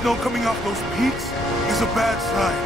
Snow coming off those peaks is a bad sign.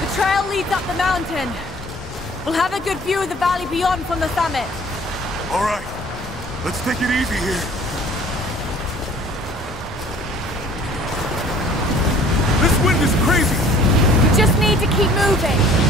The trail leads up the mountain. We'll have a good view of the valley beyond from the summit. All right, let's take it easy here. This wind is crazy. We just need to keep moving.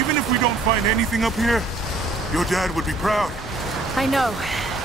Even if we don't find anything up here, your dad would be proud. I know,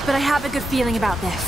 but I have a good feeling about this.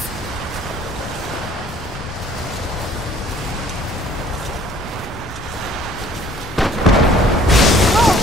Oh,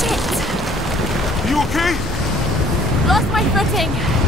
shit! You okay? Lost my footing.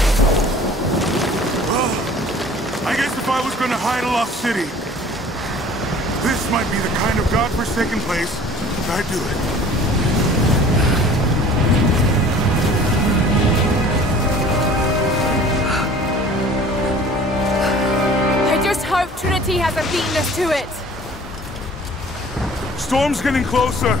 Getting closer.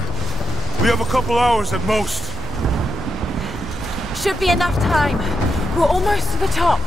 We have a couple hours at most. Should be enough time. We're almost to the top.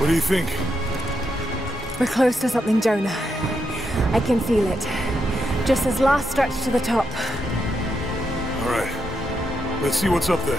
What do you think? We're close to something, Jonah. I can feel it. Just this last stretch to the top. All right. Let's see what's up there.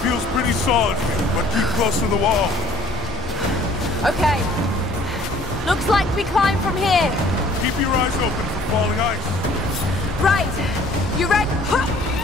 Feels pretty solid here, but keep close to the wall. Okay. Looks like we climb from here. Keep your eyes open for falling ice. Right. You ready? Huh.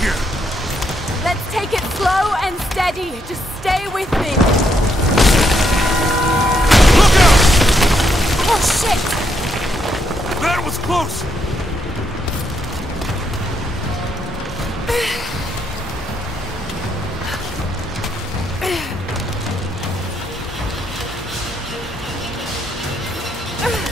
Here. Let's take it slow and steady. Just stay with me. Look out! Oh, shit! That was close.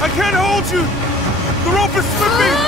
I can't hold you! The rope is slipping!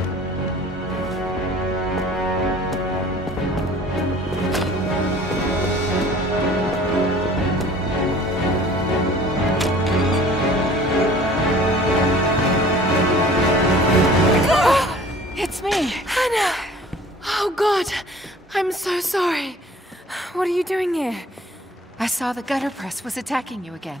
Saw the gutter press was attacking you again.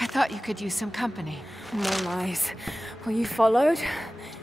I thought you could use some company. No lies. Were you followed?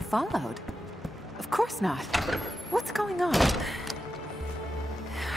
Followed? Of course not. What's going on?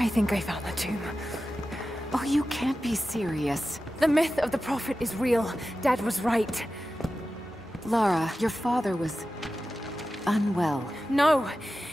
I think I found the tomb. Oh, you can't be serious. The myth of the Prophet is real. Dad was right. Lara, your father was... unwell. No,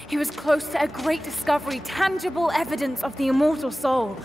he was close to a great discovery, tangible evidence of the immortal soul.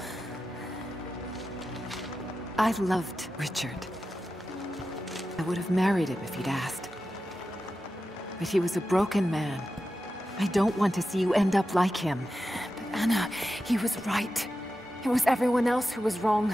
I loved Richard. I would have married him if he'd asked. But he was a broken man. I don't want to see you end up like him. But Anna, he was right. It was everyone else who was wrong.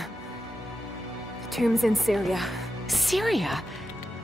The tomb's in Syria. Syria?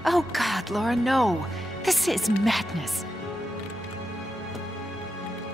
Oh God, Lara, no. This is madness.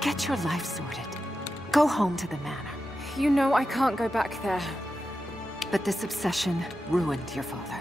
Get your life sorted. Go home to the manor. You know I can't go back there. But this obsession ruined your father.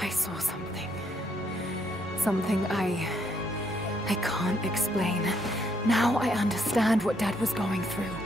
I saw something. Something I... I can't explain. Now I understand what Dad was going through.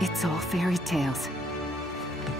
It's all fairy tales.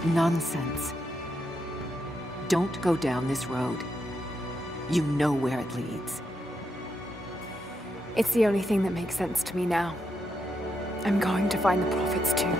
Nonsense. Don't go down this road. You know where it leads. It's the only thing that makes sense to me now. I'm going to find the Prophet's tomb,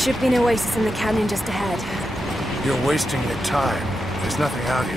should be an oasis in the canyon just ahead. You're wasting your time. There's nothing out here.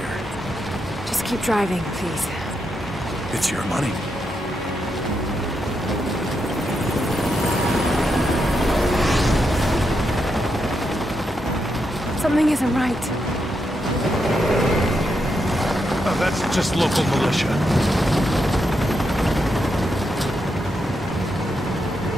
Just keep driving, please. It's your money. Something isn't right. Oh, that's just local militia.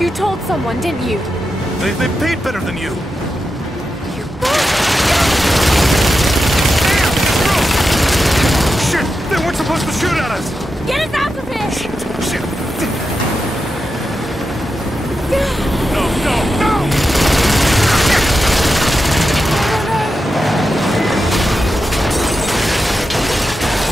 You told someone, didn't you? They, they paid better than you. You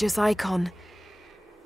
Religious icon,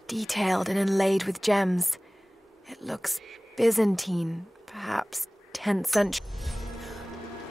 detailed and inlaid with gems. It looks Byzantine, perhaps 10th century.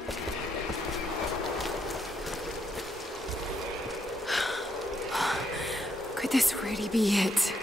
Could this really be it?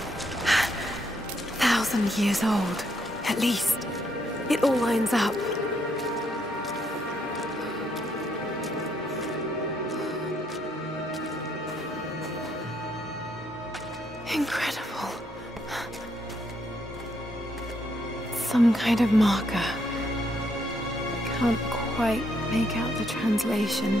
Kind of marker. I can't quite make out the translation,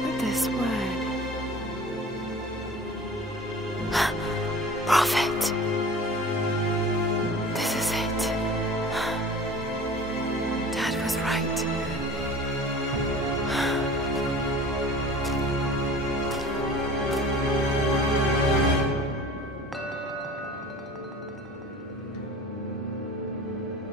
but this word.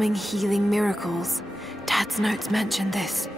Performing healing miracles. Dad's notes mention this.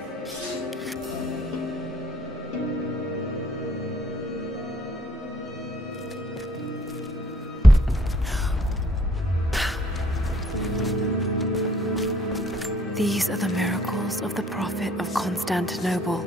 These are the miracles of the Prophet of Constantinople,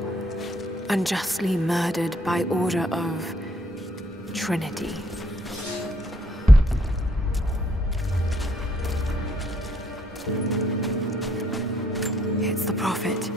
unjustly murdered by order of Trinity. It's the Prophet.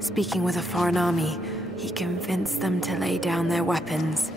Speaking with a foreign army, he convinced them to lay down their weapons.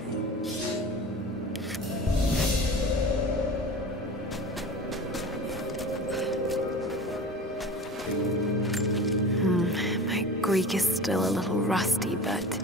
Hmm, my Greek is still a little rusty, but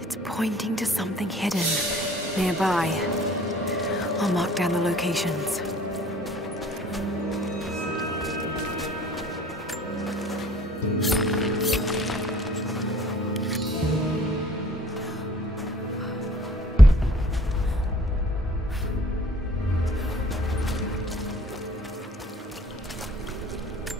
it's pointing to something hidden. Nearby. I'll mark down the locations.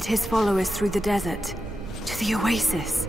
Led his followers through the desert, to the oasis.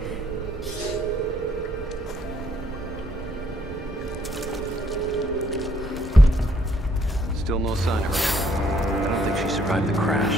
Still no sign of her. I don't think she survived the crash.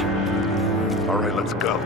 All right, let's go.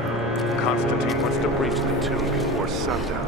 Constantine wants to breach the tomb before sundown.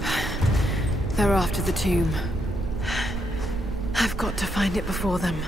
They're after the tomb. I've got to find it before them.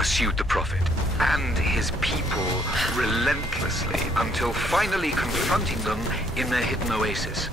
Pursued the Prophet and his people relentlessly until finally confronting them in their hidden oasis.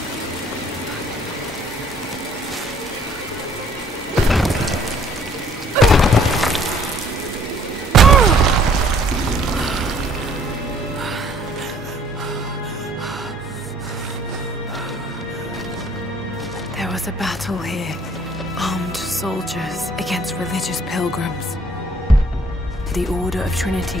Of Trinity.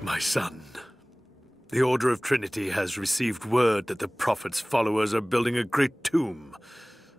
My son, the Order of Trinity has received word that the Prophet's followers are building a great tomb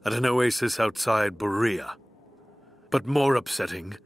at an oasis outside Borea. But more upsetting,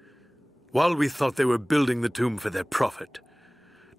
while we thought they were building the tomb for their prophet,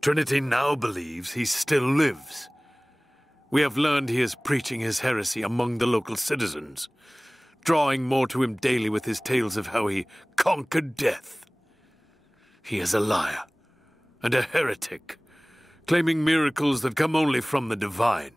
Trinity now believes he still lives. We have learned he is preaching his heresy among the local citizens, drawing more to him daily with his tales of how he conquered death. He is a liar and a heretic, claiming miracles that come only from the divine.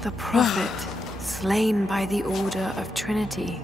The prophet slain by the Order of Trinity.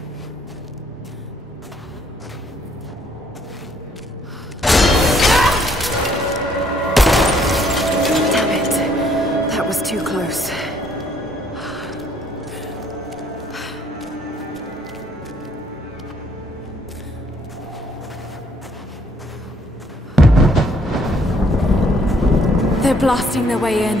Blasting their way in.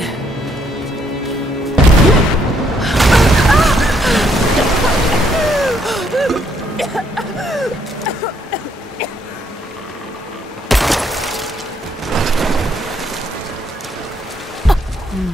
Hmm,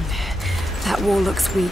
that wall looks weak.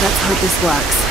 Let's hope this works.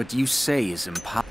What you say is impossible.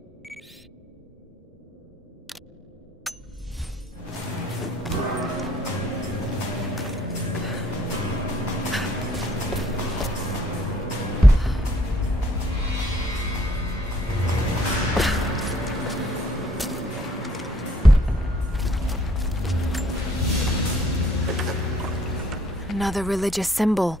Another religious symbol.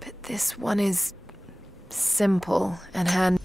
But this one is simple and hand.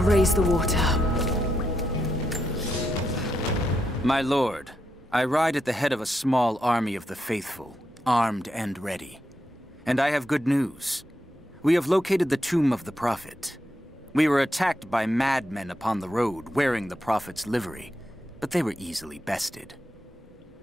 Raise the water. My lord, I ride at the head of a small army of the faithful, armed and ready. And I have good news. We have located the tomb of the Prophet. We were attacked by madmen upon the road wearing the Prophet's livery, but they were easily bested.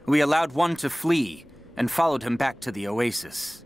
We allowed one to flee and followed him back to the oasis.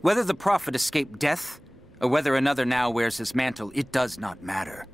Whether the Prophet escaped death, or whether another now wears his mantle, it does not matter.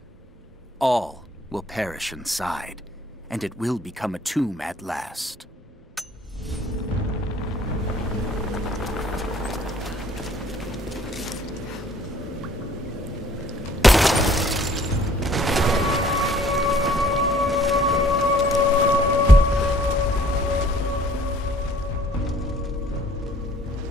All will perish inside, and it will become a tomb at last.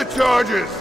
The charges!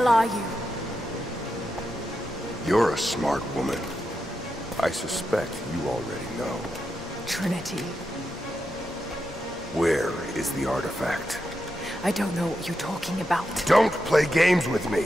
Hell are you? You're a smart woman. I suspect you already know. Trinity. Where is the artifact? I don't know what you're talking about. Don't play games with me!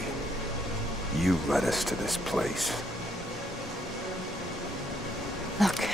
You led us to this place. Look.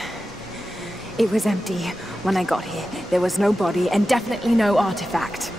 It was empty when I got here. There was no body and definitely no artifact.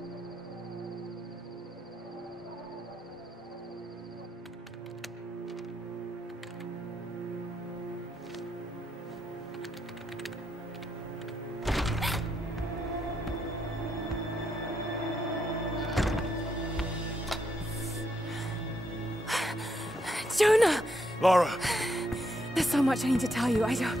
You. I don't.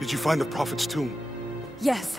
did you find the Prophet's tomb? Yes,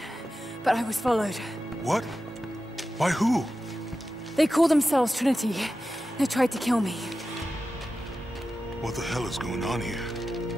but I was followed. What? By who? They call themselves Trinity. They tried to kill me. What the hell is going on here?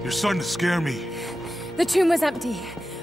You're starting to scare me. The tomb was empty,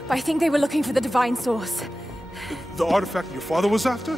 but I think they were looking for the divine source. The artifact your father was after?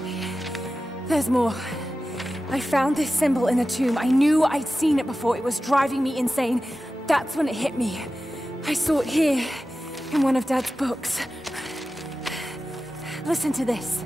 There's more. I found this symbol in the tomb. I knew I'd seen it before. It was driving me insane. That's when it hit me. I saw it here, in one of Dad's books. Listen to this.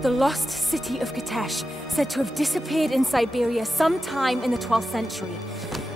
The lost city of Kitezh, said to have disappeared in Siberia sometime in the 12th century.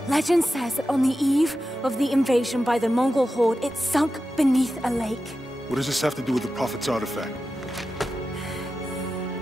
Legend says that on the eve of the invasion by the Mongol horde, it sunk beneath a lake. What does this have to do with the Prophet's artifact?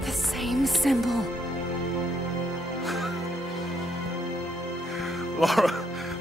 The same symbol. Lara,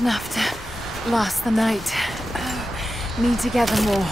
Enough to last the night. Uh, need to gather more.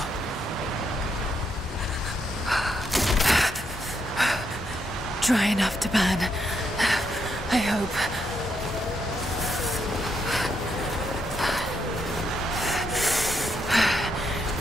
dry enough to burn. I hope.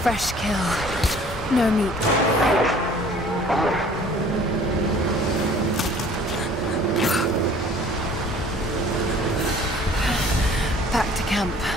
Fresh kill. No meat. Back to camp.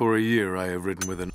For a year I have ridden with an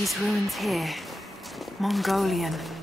These ruins here. Mongolian.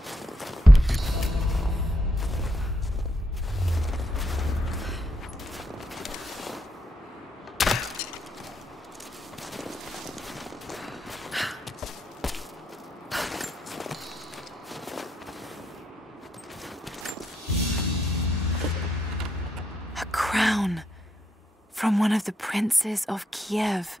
Of Kiev.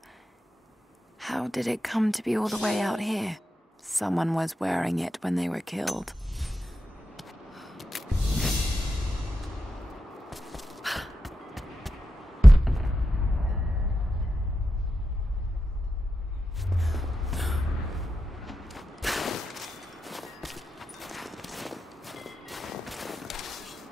How did it come to be all the way out here? Someone was wearing it when they were killed.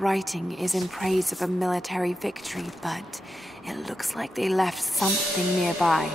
Writing is in praise of a military victory, but it looks like they left something nearby.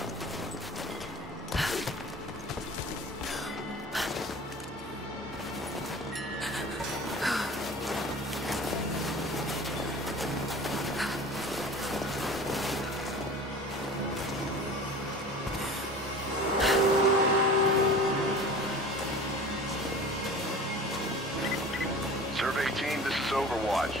This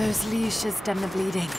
Those leashes stem the bleeding.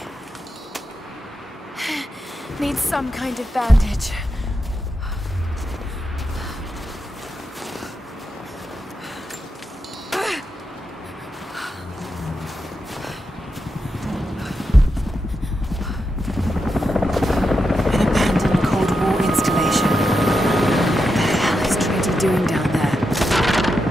Need some kind of bandage.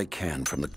I can from the...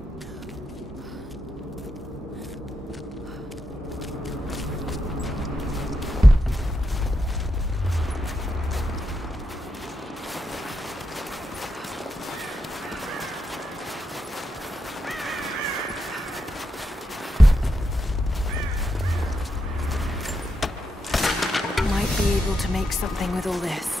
Might be able to make something with all this.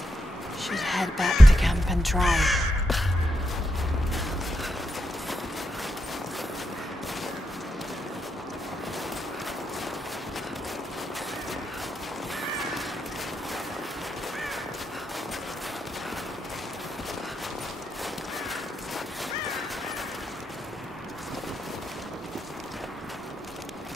Should head back to camp and try.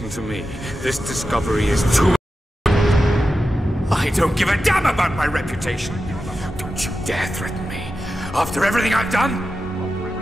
Listen to me. This discovery is too... I don't give a damn about my reputation. Don't you dare threaten me. After everything I've done?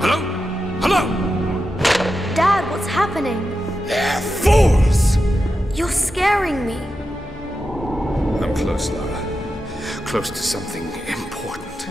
Hello? Hello? Dad, what's happening? They're fools! You're scaring me. I'm close, Lara. Close to something important.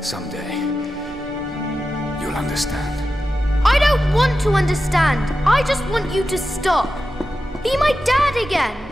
Someday, you'll understand. I don't want to understand. I just want you to stop. Be my dad again.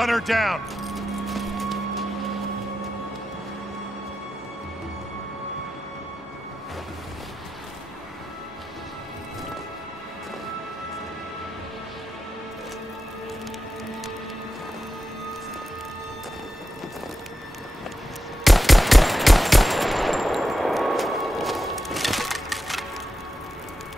Run her down!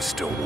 Was still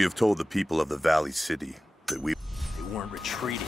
We have told the people of the Valley City that we... They weren't retreating.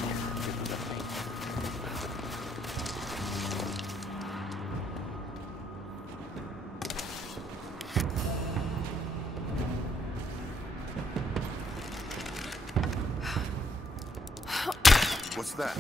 What's that?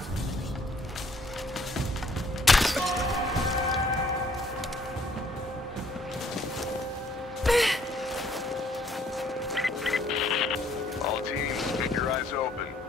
Open.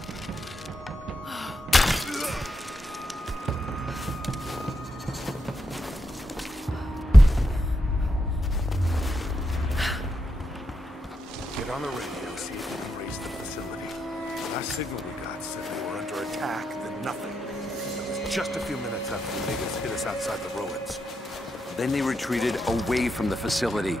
From the facility.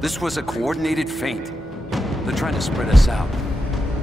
This was a coordinated feint. They're trying to spread us out.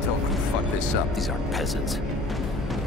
Tell them to fuck this up. These aren't peasants.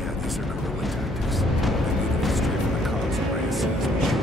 Yeah, these are guerrilla tactics. They needed it straight from the comms and Reyes says we should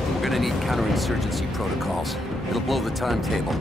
know. We're gonna need counterinsurgency protocols. It'll blow the timetable.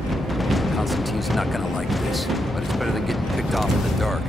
Constantine's not gonna like this, but it's better than getting picked off in the dark.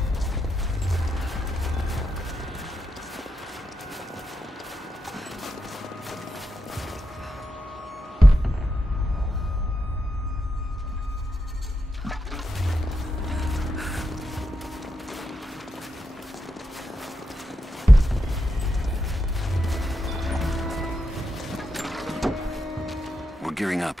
Gearing up.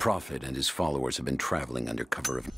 Prophet and his followers have been traveling under cover of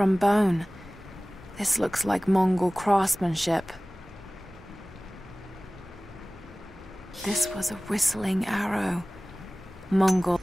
from bone. This looks like Mongol craftsmanship. This was a whistling arrow. Mongol.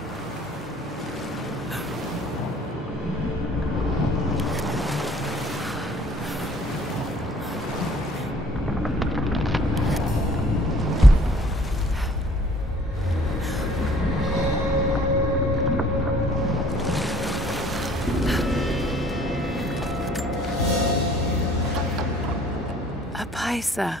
Paiza.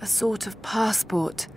A sort of passport.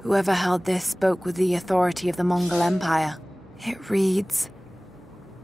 Whoever held this spoke with the authority of the Mongol Empire. It reads,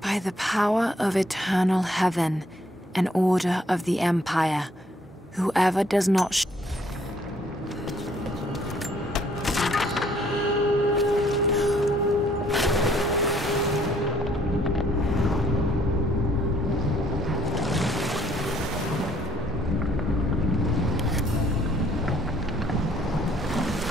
By the power of eternal heaven and order of the Empire, whoever does not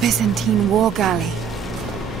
Byzantine war galley.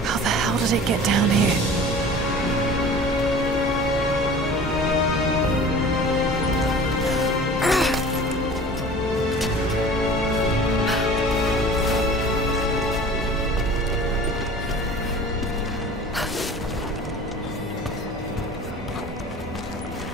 How the hell did it get down here?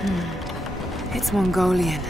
Hmm. It's Mongolian.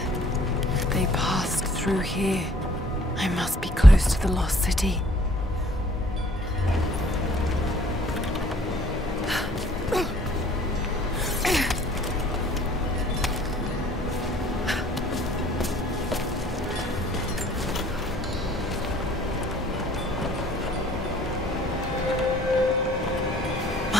They passed through here. I must be close to the lost city.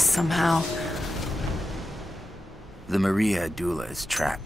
Somehow. The Maria Adula is trapped.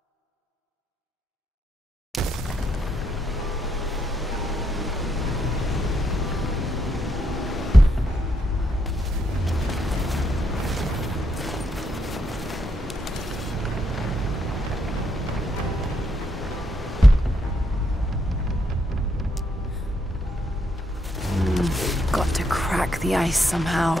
Ice somehow.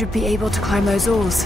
Should be able to climb those walls.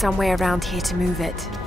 Somewhere around here to move it.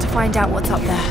To find out what's up there.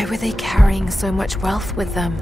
Why were they carrying so much wealth with them?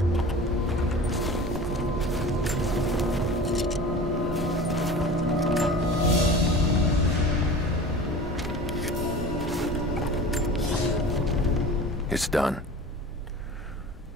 It's done.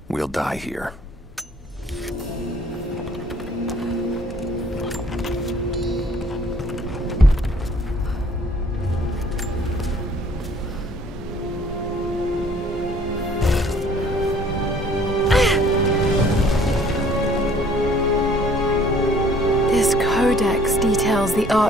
We'll die here.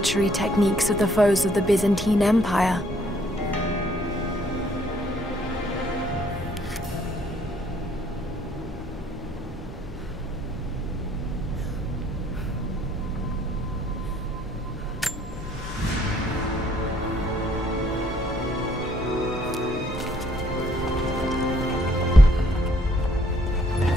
Archery techniques of the foes of the Byzantine Empire.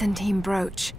Byzantine brooch.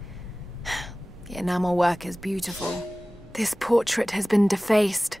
The enamel work is beautiful. This portrait has been defaced.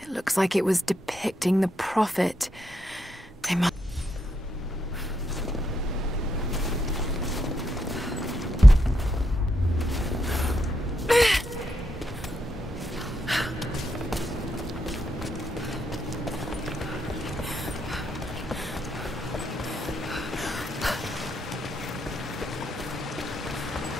It looks like it was depicting the Prophet.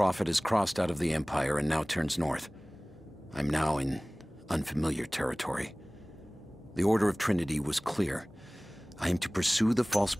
Prophet has crossed out of the Empire and now turns north. I'm now in unfamiliar territory. The Order of Trinity was clear. I am to pursue the false...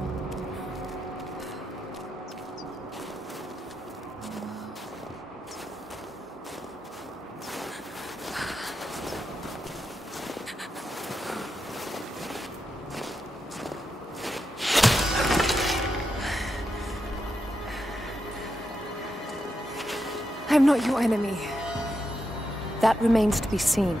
remains to be seen.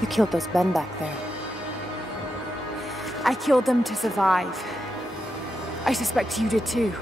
You killed those men back there. I killed them to survive. I suspect you did too.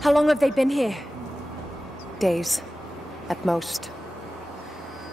How long have they been here? Days, at most.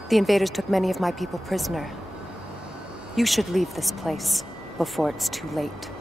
The invaders took many of my people prisoner. You should leave this place before it's too late.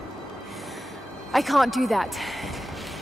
I can't do that.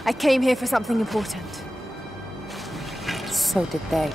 I came here for something important. So did they.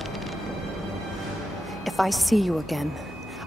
If I see you again,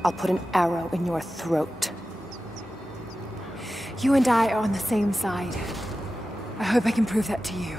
I'll put an arrow in your throat. You and I are on the same side. I hope I can prove that to you.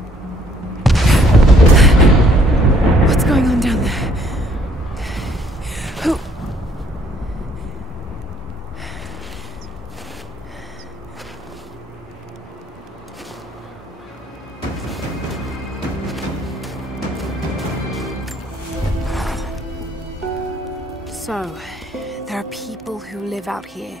Live out here,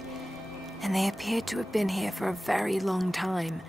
and they appear to have been here for a very long time,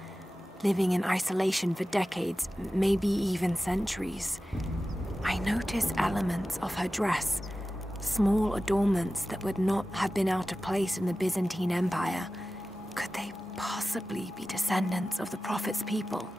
living in isolation for decades, maybe even centuries. I notice elements of her dress, small adornments that would not have been out of place in the Byzantine Empire. Could they possibly be descendants of the Prophet's people?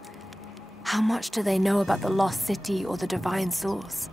How much do they know about the lost city or the divine source?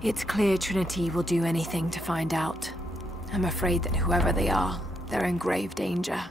It's clear Trinity will do anything to find out. I'm afraid that whoever they are, they're in grave danger.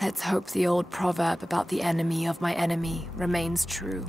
Let's hope the old proverb about the enemy of my enemy remains true.